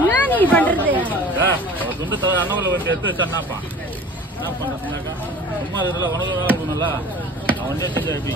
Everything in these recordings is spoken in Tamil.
என்ன நீ பண்றது? துண்டு தவிர அண்ணாவில் வந்து எடுத்து வச்சா என்னப்பா என்ன பண்ணுறதுனாக்கா சும்மா இதில் உனக்கு வேலை கொடுக்கணும்ல அவன் செஞ்சா எப்படி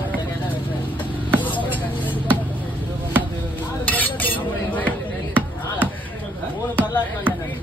மூணு வந்தாங்க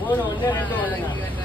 மூணு ஒன்று ரெண்டு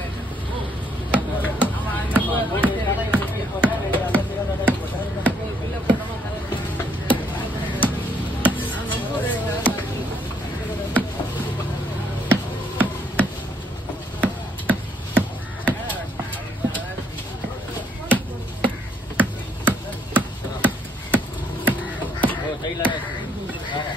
thấy là